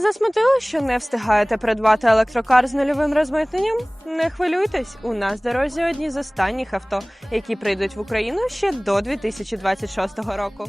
Засмутили, що не встигаєте придбати електрокар з нульовим розмитненням? Не хвилюйтесь, у нас дорозі одні з останніх авто, які прийдуть в Україну ще до 2026 року.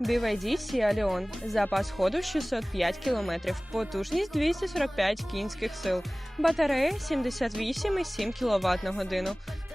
BYD Sea Leon. Запас ходу 605 км, потужність 245 кінських сил, батарея 78,7 кВт на годину.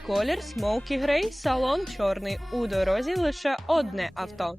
Колір Smoky Grey, салон чорний. У дорозі лише одне авто.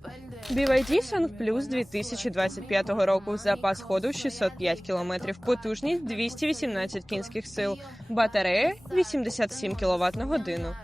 BYD Song Plus 2025 року. Запас ходу 605 км, потужність 218 кінських сил, батарея 87 кВт на годину.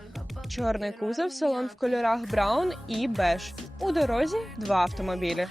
Чорний кузов, салон в кольорах браун і беж. У дорозі два автомобілі.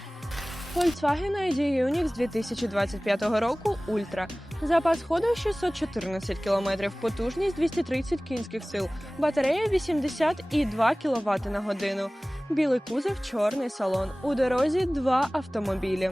Volkswagen ID Unix 2025 року Ультра. Запас ходу 614 км, потужність 230 кінських сил, батарея 82 кВт на годину. Білий кузов, чорний салон. У дорозі два автомобілі.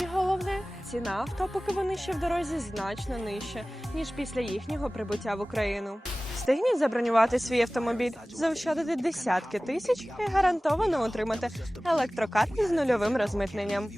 І головне, ціна авто, поки вони ще в дорозі, значно нижча, ніж після їхнього прибуття в Україну. Встигніть забронювати свій автомобіль, заощадити десятки тисяч і гарантовано отримати електрокар із нульовим розмитненням.